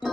な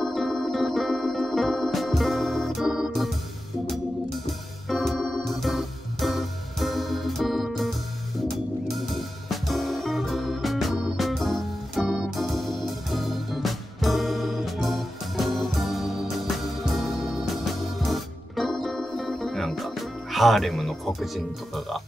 んか、ハーレムの黒人とかが、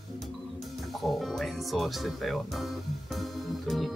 こう演奏してたような、本当に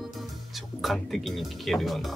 直感的に聴けるような、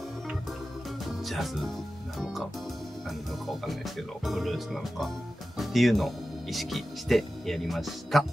ジャズなのか、何なのかわかんないですけど、ブルースなのか、っていうのを意識してやりました。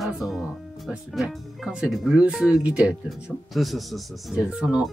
あれですよね、関西でブルースギターやってるでしょ？そうそうそうそうそじゃあう。その、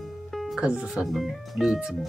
カズトさんのね、ルーツも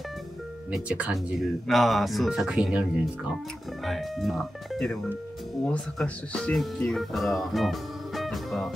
めっちゃ感じるああ、そう。作品になるんじゃないですか？はい。まえでも大阪出身っていうからあ、もやっぱ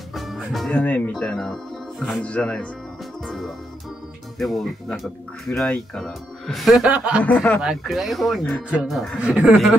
なんでやねんみたいな感じじゃないですか？普通はでもなんか暗いから。う、まあ暗い方に行っちゃうな。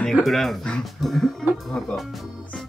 ね、ね、クラウン。なんか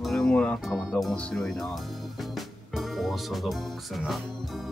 それもなんかまた面白いな。オーソドックスな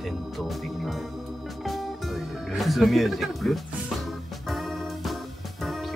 伝統的な。そういうルーツミュージック。基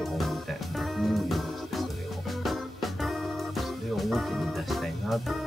本みたいな。イメージでそれを。それを表に出したいなって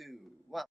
two, one.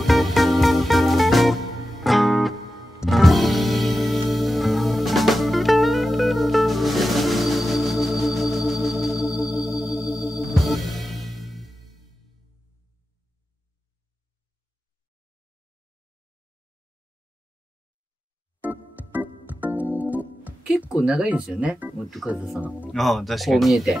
構長いですよね、モッドカズさん。ああ、確かに。こう見えて。ね、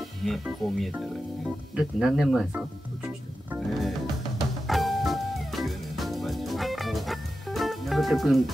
こう見えてるよね。だって何年前ですか？こっち来たのええ9年とかじ永田くん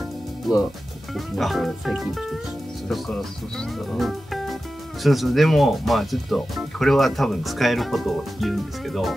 は沖縄から最近来たし。ゃだからそしたらそうそう、でも、まあちょっと、これは多分使えることを言うんですけど、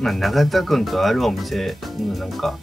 まあ永田くんとあるお店のなんか、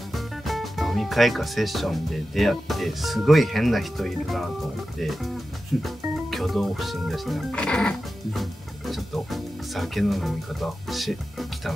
飲み会かセッションで出会って、すごい変な人いるなと思って、挙動不審だし、なんか、ちょっと酒の飲み方し、汚い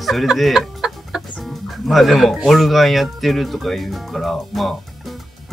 し。それで、まあでも、オルガンやってるとか言うから、まあ、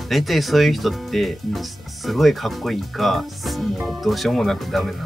大体そういう人って、すごいかっこいいか、もうどうしようもなくダメな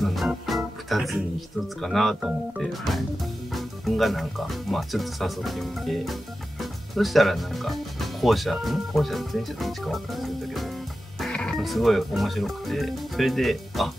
のの二つに一つかなと思って、がなんか、まあちょっと誘ってみて、そしたらなんか、後者、ん？後者、前者どっちか分かんないんだけど、すごい面白くて、それで、あ、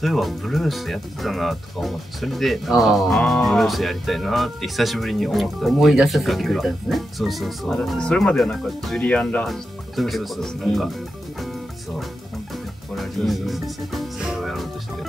そういえばブルースやってたなとか思って、それでなんか、あブルースやりたいなって久しぶりに思ったっ思い出させてくれきっかけがたんですね。そうそうそう。あだってそれまではなんかジュリアン・ラージとかそうそうそう。結構ですねなんか、そう。本当にこれはそうそうそうそう。それをやろうとしてる。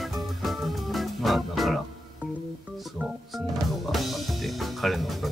まあ、だから、そう、そんなのがあって、彼のおかげ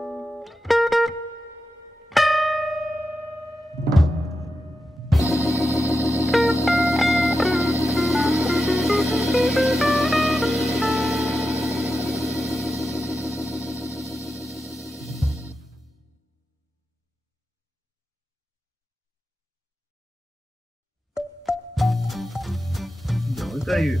言うよ。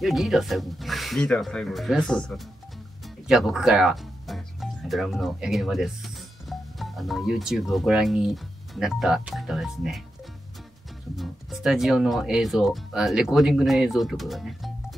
いや、リーダー最後。リーダーが最後そりゃそうだじゃあ僕から、ドラムの八木沼です。あの、YouTube をご覧になった方はですね、その、スタジオの映像、あレコーディングの映像とかがね、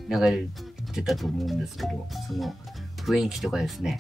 流れてたと思うんですけど、その雰囲気とかですね、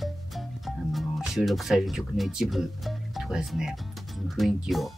あの、収録される曲の一部とかですね、その雰囲気を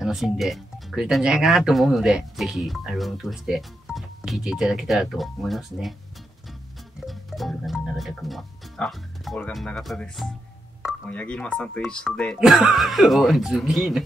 楽しんでくれたんじゃないかなと思うので、ぜひアルバムを通して聴いていただけたらと思いますね。オルガンの永田くんは。オルガン永田です。もう八木沼さんと一緒で、おい、ずりーね。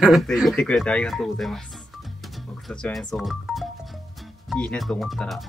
本当に言ってくれてありがとうございます。僕たちの演奏、いいねと思ったら、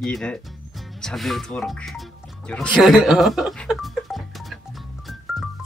いいね、チャンネル登録、よろしく。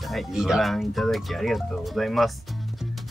はい。ご覧いただきありがとうございます。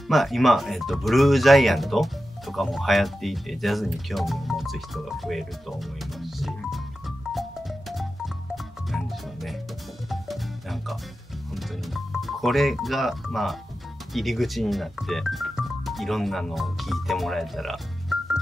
まあ今、えっ、と、ブルージャイアントとかも流行っていて、ジャズに興味を持つ人が増えると思いますし、なんでしょうね。なんか、本当に、これがまあ入り口になっていろんなのを聞いてもらえたら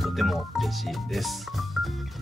とても嬉しいです。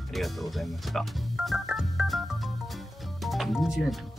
ありがとうございました。入り口なんてこ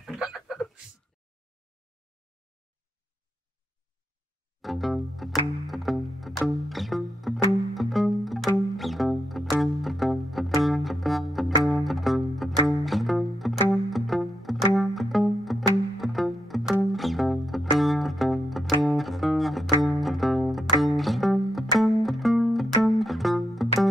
とですねはい、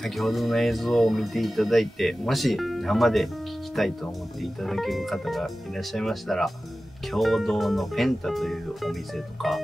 先ほどの映像を見ていただいて、もし生で聞きたいと思っていただける方がいらっしゃいましたら、共同のフェンタというお店とか、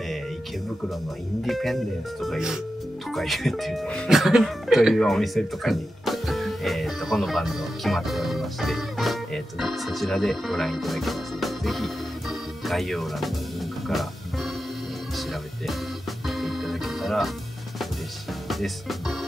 えー、池袋のインディペンデンスとかいう、とかいうっていうのというお店とかに、えっと、このバンド決まっておりまして、えっ、ー、と、そちらでご覧いただけますので、ぜひ概要欄のリンクから、えー、調べていただけたら嬉しいです。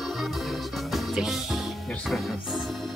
ぜひ。よろしくお願いします。